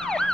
you